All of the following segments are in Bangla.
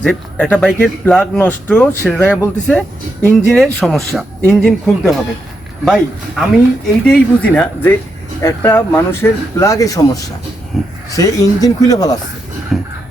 যে একটা বাইকের প্লাগ নষ্ট সেটাকে বলতেছে ইঞ্জিনের সমস্যা ইঞ্জিন খুলতে হবে। ভাই আমি এইটাই বুঝি না যে একটা মানুষের প্লাগে সমস্যা সে ইঞ্জিন খুলে ফেলাচ্ছে।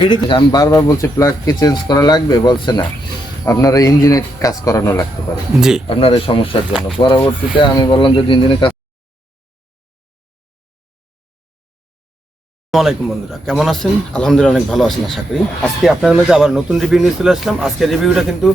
এটা কি আমি বারবার বলছি প্লাগকে চেঞ্জ করা লাগবে? বলছে না। আপনার ইঞ্জিনে কাজ করানো লাগতে পারে। জি। আপনার এই সমস্যার জন্য। পরবর্তীতে আমি বললাম যদি ইঞ্জিনে কাজ আসসালামাইকুম বন্ধুরা, কেমন আছেন? আলহামদুলিল্লাহ অনেক ভালো আছেন আশা করি। আজকে আপনার মাঝে আবার নতুন রিভিউ নিয়ে চলে আসলাম। আজকের রিভিউটা কিন্তু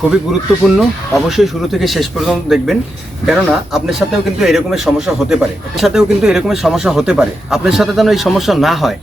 খুবই গুরুত্বপূর্ণ। অবশ্যই শুরু থেকে শেষ পর্যন্ত দেখবেন। কেননা, আপনার সাথেও কিন্তু এরকমের সমস্যা হতে পারে। আপনার সাথেও কিন্তু এরকমের সমস্যা হতে পারে। আপনার সাথে যেন এই সমস্যা না হয়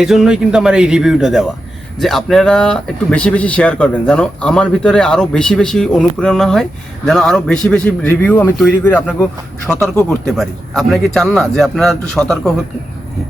এই জন্যই কিন্তু আমার এই রিভিউটা দেওয়া। যে আপনারা একটু বেশি বেশি শেয়ার করবেন, যেন আমার ভিতরে আরও বেশি বেশি অনুপ্রেরণা হয়, যেন আরও বেশি বেশি রিভিউ আমি তৈরি করে আপনাকে সতর্ক করতে পারি। আপনারা কি চান না যে আপনারা একটু সতর্ক হতে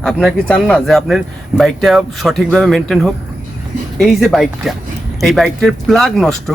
আপনারা কি চান না যে আপনার বাইকটা সঠিকভাবে মেনটেন হোক? এই যে বাইকটা, এই বাইকটার প্লাগ নষ্ট,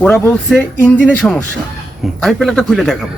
ওরা বলছে ইঞ্জিনের সমস্যা। আমি প্লাগটা খুলে দেখাবো।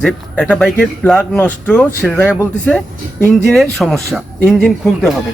যে একটা বাইকের প্লাগ নষ্ট সেটাকে বলতেছে ইঞ্জিনের সমস্যা, ইঞ্জিন খুলতে হবে।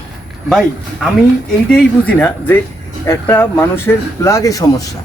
ভাই, আমি এইটাই বুঝি না যে একটা মানুষের প্লাগে সমস্যা।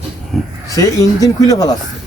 সে ইঞ্জিন খুলে ফেলাচ্ছে।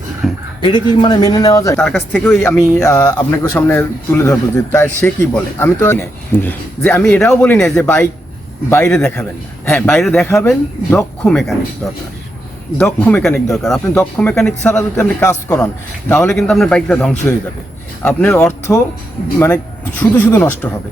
এটা কি মানে মেনে নেওয়া যায়? তার কাছ থেকেও আমি আপনাকে সামনে তুলে ধরবো যে তাই সে কি বলে? আমি তো যে আমি এটাও বলি না যে বাইক বাইরে দেখাবেন না। হ্যাঁ বাইরে দেখাবেন দক্ষ মেকানিক দরকার। দক্ষ মেকানিক দরকার। আপনি দক্ষ মেকানিক ছাড়া যদি আপনি কাজ করান তাহলে কিন্তু আপনার বাইকটা ধ্বংস হয়ে যাবে। আপনার অর্থ মানে শুধু শুধু নষ্ট হবে।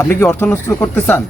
আপনি কি অর্থ নষ্ট করতে চান?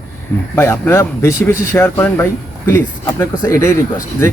ভাই আপনারা বেশি বেশি শেয়ার করেন ভাই প্লিজ আপনার কাছে এটাই রিকোয়েস্ট যে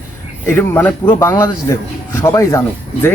এটা মানে পুরো বাংলাদেশ দেখো সবাই জানুক যে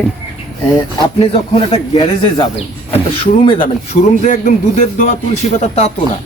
আপনি যখন একটা গ্যারেজে যাবেন একটা শোরুমে যাবেন শোরুম যে একদম দুধের দোয়া তুলসী পাতা তা তো না।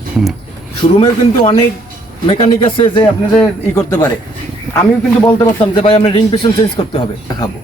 শোরুমেও কিন্তু অনেক মেকানিক আছে যে আপনাদের ই করতে পারে। আমিও কিন্তু বলতে পারতাম যে ভাই আপনার রিং পিস্টন চেঞ্জ করতে হবে। দেখাবো।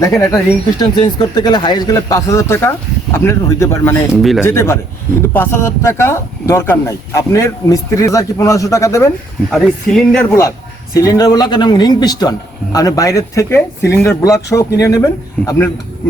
দেখেন একটা রিং পিস্টন চেঞ্জ করতে গেলে হাইয়েস্ট গেলে পাঁচ হাজার টাকা আপনার হইতে পারে মানে। যেতে পারে। কিন্তু পাঁচ হাজার টাকা দরকার নাই। আপনার মিস্ত্রি হাজার কি পনেরোশো টাকা দেবেন? আর এই সিলিন্ডার ব্লক সিলিন্ডার ব্লক এবং রিং পিস্টন আপনি বাইরের থেকে সিলিন্ডার ব্লক সহ কিনে নেবেন। আপনার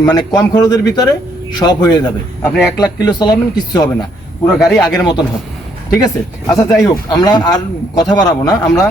মানে কম খরচের ভিতরে সব হয়ে যাবে। আপনি এক লাখ কিলো চালাবেন, কিচ্ছু হবে না। পুরো গাড়ি আগের মতন হবে। ঠিক আছে? আচ্ছা যাই হোক, আমরা আর কথা বাড়াবো না। আমরা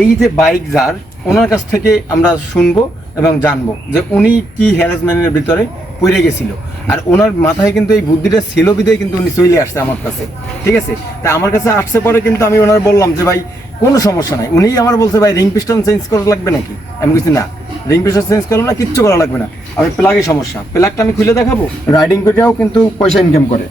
এই যে বাইক যার, ওনার কাছ থেকে আমরা শুনব। এবং জানব যে উনি কি হ্যারাসমেন্টের ভিতরে পড়ে গেছিল। আর ওনার মাথায় কিন্তু এই বুদ্ধিটা ছিল বিধেই কিন্তু উনি চলে আসছে আমার কাছে। ঠিক আছে? তা আমার কাছে আসছে পরে কিন্তু আমি ওনার বললাম যে, ভাই, কোনো সমস্যা নাই। উনিই আমার বলছে, ভাই রিং পিস্টন চেঞ্জ করা লাগবে নাকি? আমি কিছু না রিং পিস্টন চেঞ্জ করল না কিচ্ছু করা লাগবে না। আমি প্লাগে সমস্যা। প্লাগটা আমি খুলে দেখাবো? রাইডিং করেও কিন্তু পয়সা ইনকাম করে।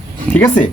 ঠিক আছে?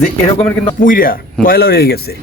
যে এরকমের কিন্তু পুইরা কয়লা হয়ে গেছে।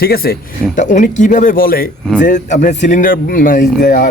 ঠিক আছে? তা উনি কীভাবে বলে যে আপনার সিলিন্ডার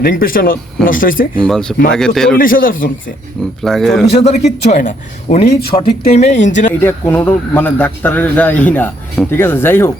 রিং পিস্টন নষ্ট হয়েছে? চল্লিশ হাজার চলছে প্লাগে চল্লিশ হাজারে কিচ্ছু হয় না। উনি সঠিক টাইমে ইঞ্জিনিয়ার এটা কোনো মানে ডাক্তারের ই না ঠিক আছে? যাই হোক।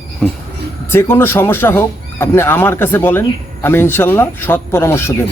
যে কোনো সমস্যা হোক আপনি আমার কাছে বলেন আমি ইনশাল্লাহ সৎ পরামর্শ দেব।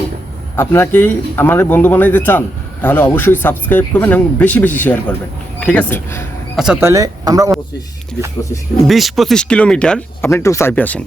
আপনাকে আমাদের বন্ধু বানাইতে চান তাহলে অবশ্যই সাবস্ক্রাইব করবেন এবং বেশি বেশি শেয়ার করবেন। ঠিক আছে? আচ্ছা তাহলে আমরা বিশ পঁচিশ কিলোমিটার আপনি একটু সাইপে আসেন।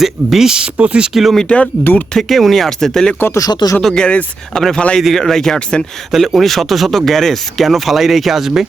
যে বিশ পঁচিশ কিলোমিটার দূর থেকে উনি আসছে তাহলে কত শত শত গ্যারেজ আপনি ফালাই রেখে আসছেন? তাহলে উনি শত শত গ্যারেজ কেন ফালাই রেখে আসবে?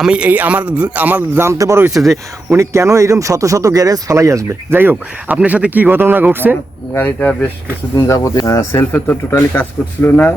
আমি এই আমার আমার জানতে পারো হয়েছে যে উনি কেন এইরকম শত শত গ্যারেজ ফালাই আসবে। যাই হোক আপনার সাথে কি ঘটনা ঘটছে? গাড়িটা বেশ কিছুদিন যাবত সেলফে তো টোটালি কাজ করছিল না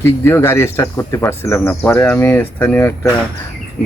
কিক দিয়েও গাড়ি স্টার্ট করতে পারছিলাম না। পরে আমি স্থানীয় একটা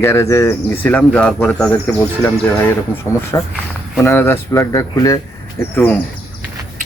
গ্যারেজে গেছিলাম যাওয়ার পরে তাদেরকে বলছিলাম যে ভাই এরকম সমস্যা। ওনারা জাস্ট প্লাগটা খুলে একটু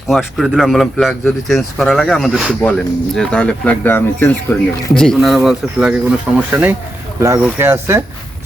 ওয়াশ করে দিলাম বললাম প্লাগ যদি চেঞ্জ করা লাগে আমাদেরকে বলেন যে তাহলে প্লাগটা আমি চেঞ্জ করে নেব। ওনারা বলছে প্লাগে কোনো সমস্যা নেই প্লাগ ওকে আছে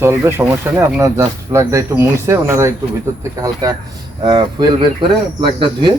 চলবে সমস্যা নেই। আপনার জাস্ট প্লাগটা একটু মুছে ওনারা একটু ভিতর থেকে হালকা ফুয়েল বের করে প্লাগটা ধুয়ে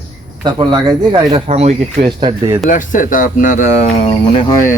তারপর লাগাই দিয়ে গাড়িটা সাময়িক একটু স্টার্ট দিয়ে আসছে তা আপনার মনে হয়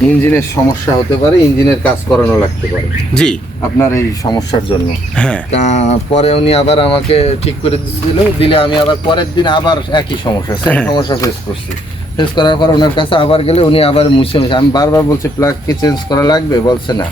ইঞ্জিনের সমস্যা হতে পারে ইঞ্জিনের কাজ করানো লাগতে পারে। জি। আপনার এই সমস্যার জন্য। হ্যাঁ। তা পরে উনি আবার আমাকে ঠিক করে দিচ্ছিল দিলে আমি আবার পরের দিন আবার একই সমস্যা হ্যাঁ। সমস্যা ফেস করছি। ফেস করার পর ওনার কাছে আবার গেলে উনি আবার মুছে মুছে আমি বারবার বলছি প্লাগ কি চেঞ্জ করা লাগবে? বলছে না।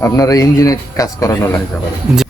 আপনার ইঞ্জিনের কাজ করানো লাগতে পারে।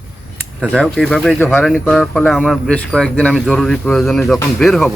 তা যাই হোক এইভাবে এই যে হয়রানি করার ফলে আমার বেশ কয়েকদিন আমি জরুরি প্রয়োজনে যখন বের হব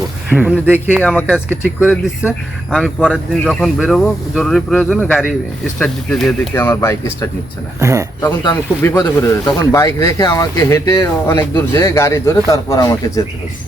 উনি দেখে আমাকে আজকে ঠিক করে দিচ্ছে। আমি পরের দিন যখন বেরোবো জরুরি প্রয়োজনে গাড়ি স্টার্ট দিতে যেয়ে দেখি আমার বাইক স্টার্ট নিচ্ছে না। হ্যাঁ। তখন তো আমি খুব বিপদে পড়ে যাই। তখন বাইক রেখে আমাকে হেঁটে অনেক দূর যেয়ে গাড়ি ধরে তারপর আমাকে যেতে হচ্ছে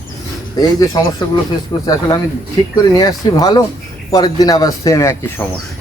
এই যে সমস্যাগুলো ফেস করছি আসলে আমি ঠিক করে নিয়ে আসছি ভালো। পরের দিন আবার সেম একই সমস্যা।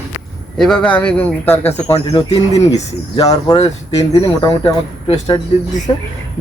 এভাবে আমি তার কাছে কন্টিনিউ তিন দিন গেছি। যাওয়ার পরে তিন দিনই মোটামুটি আমাকে একটু স্টার্ট দিয়ে দিছে।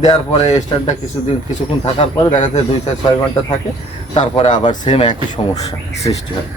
দেওয়ার পরে স্টার্টটা কিছুদিন কিছুক্ষণ থাকার পরে দেখা যায় দুই চার ছয় ঘণ্টা থাকে। তারপরে আবার সেম একই সমস্যা সৃষ্টি হয়।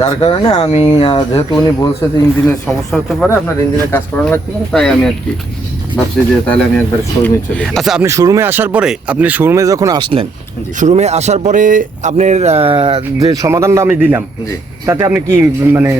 যার কারণে আমি যেহেতু উনি বলছে যে ইঞ্জিনের সমস্যা হতে পারে আপনার ইঞ্জিনের কাজ করানো লাগতে পারে তাই আমি আর কি ভাবছি যে তাহলে আমি একবার শোরুমে চলে যাই। আচ্ছা আপনি শোরুমে আসার পরে আপনি শোরুমে যখন আসলেন জি। শোরুমে আসার পরে আপনার আহ, যে সমাধানটা আমি দিলাম জি। তাতে আপনি কি মানে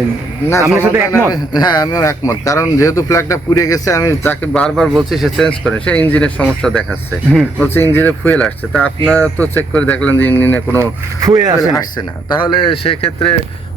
আপনার সাথে সমাধান একমত? আমি- হ্যাঁ আমিও একমত। কারণ যেহেতু প্লাগটা পুড়ে গেছে আমি তাকে বারবার বলছি সে চেঞ্জ করে সে ইঞ্জিনের সমস্যা দেখাচ্ছে। বলছে ইঞ্জিনে ফুয়েল আসছে। তা আপনারা তো চেক করে দেখলেন যে ইঞ্জিনে কোনো Fuel আসে না। আসছে না। তাহলে সেক্ষেত্রে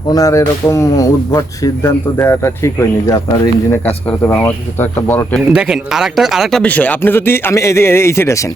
ওনার এরকম উদ্ভট সিদ্ধান্ত দেওয়াটা ঠিক হয়নি যে আপনার ইঞ্জিনে কাজ করাতে হবে। আমার কাছে তো একটা বড় টেন দেখেন আর একটা আর একটা বিষয়। আপনি যদি আমি এই সাইডে আসেন।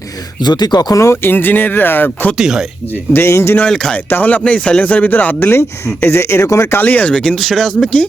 যদি কখনো ইঞ্জিনের ক্ষতি হয় যে ইঞ্জিন অয়েল খায় তাহলে আপনি এই সাইলেন্সারের ভিতরে হাত দিলেই এই যে এরকমের কালি আসবে। কিন্তু সেটা আসবে কি?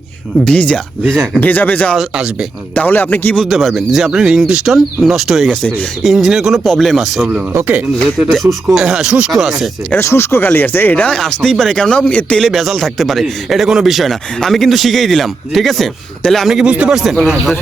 ভিজা। ভিজা ভেজা ভেজা আসবে। তাহলে আপনি কি বুঝতে পারবেন? যে আপনার রিং পিস্টন নষ্ট হয়ে গেছে। ইঞ্জিনের কোনো প্রবলেম আছে। ওকে যেহেতু এটা শুষ্ক হ্যাঁ শুষ্ক আছে। এটা শুষ্ক কালি আছে এটা আসতেই পারে। কেননা তেলে ভেজাল থাকতে পারে। এটা কোনো বিষয় না। আমি কিন্তু শিখেই দিলাম ঠিক আছে? তাহলে আপনি কি বুঝতে পারছেন?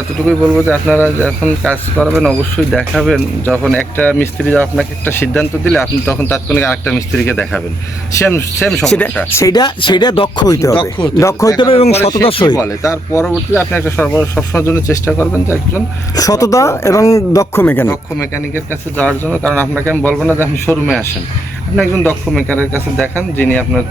এতটুকুই বলব যে আপনারা যখন কাজ করাবেন অবশ্যই দেখাবেন। যখন একটা মিস্ত্রি আপনাকে একটা সিদ্ধান্ত দিলে আপনি তখন তাৎক্ষণিক আরেকটা মিস্ত্রিকে দেখাবেন। সেম সেম সমস্যা। সেটা সেটা দক্ষ হইতে হবে। দক্ষ হইতে হবে। এবং পরে সে সততার কি সহিত। বলে? তার পরবর্তীতে আপনি একটা সর্ব সবসময়ের জন্য চেষ্টা করবেন যে একজন সততা এবং দক্ষ মেকানিক। দক্ষ মেকানিকের কাছে যাওয়ার জন্য কারণ আপনাকে আমি বলব না যে আপনি শোরুমে আসেন। আপনি একজন দক্ষ মেকারের কাছে দেখান যিনি আপনার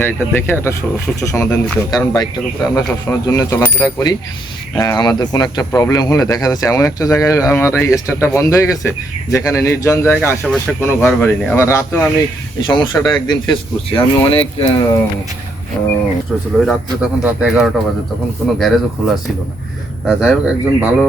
গাড়িটা দেখে একটা সু- সুষ্ঠু সমাধান দিতে হবে। কারণ বাইকটার উপরে আমরা সবসময়ের জন্য চলাফেরা করি। আমাদের কোনো একটা প্রবলেম হলে দেখা যাচ্ছে এমন একটা জায়গায় আমার এই স্টারটা বন্ধ হয়ে গেছে, যেখানে নির্জন জায়গা, আশেপাশে কোনো ঘর বাড়ি নেই। আবার রাতেও আমি এই সমস্যাটা একদিন ফেস করছি। আমি অনেক ছিল ওই রাত্রে তখন রাতে এগারোটা বাজে, তখন কোনো গ্যারেজও খোলা ছিল না। তা যাই হোক, একজন ভালো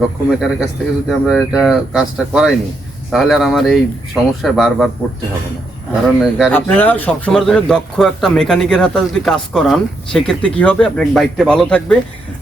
দক্ষ মেকারের কাছ থেকে যদি আমরা এটা কাজটা করাইনি তাহলে আর আমার এই সমস্যায় বারবার পড়তে হবে না। কারণ আপনারা সবসময়ের জন্য দক্ষ একটা মেকানিকের হাতে যদি কাজ করান সেক্ষেত্রে কি হবে? আপনার বাইকটা ভালো থাকবে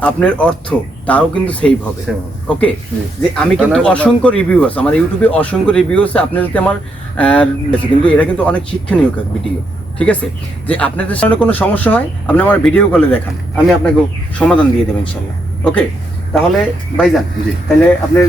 আপনার অর্থ তাও কিন্তু সেভ হবে। ওকে যে আমি কিন্তু অসংখ্য রিভিউ আছে আমার ইউটিউবে অসংখ্য রিভিউ আছে আপনি যদি আমার কিন্তু এটা কিন্তু অনেক শিক্ষণীয় ভিডিও ঠিক আছে? যে আপনাদের সামনে কোনো সমস্যা হয় আপনি আমার ভিডিও কলে দেখান আমি আপনাকে সমাধান দিয়ে দেবেন ইনশাল্লাহ ওকে তাহলে ভাইজান। তাহলে আপনার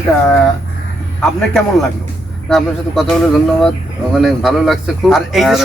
আপনার কেমন লাগল? আপনার সাথে কথা বলে ধন্যবাদ। মানে ভালো লাগছে খুব। আর এই যে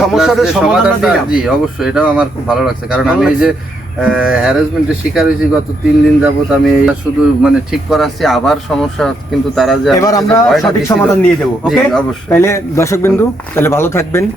সমাধানটা- দিলাম। জি অবশ্যই এটাও আমার খুব ভালো লাগছে। কারণ আমি এই যে হ্যারাসমেন্টের শিকার হয়েছি গত তিন দিন যাবত আমি শুধু মানে ঠিক করাচ্ছি আবার সমস্যা কিন্তু তারা যে এবার আমরা সঠিক সমাধান দিয়ে দেবো ওকে? অবশ্যই। তাহলে দর্শক বিন্দু তাহলে ভালো থাকবেন।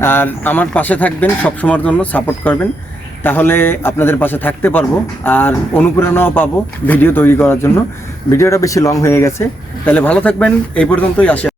আর আমার পাশে থাকবেন সব সময়ের জন্য সাপোর্ট করবেন। তাহলে আপনাদের পাশে থাকতে পারব আর অনুপ্রেরণাও পাবো ভিডিও তৈরি করার জন্য। ভিডিওটা বেশি লং হয়ে গেছে। তাহলে ভালো থাকবেন এই পর্যন্তই আসে।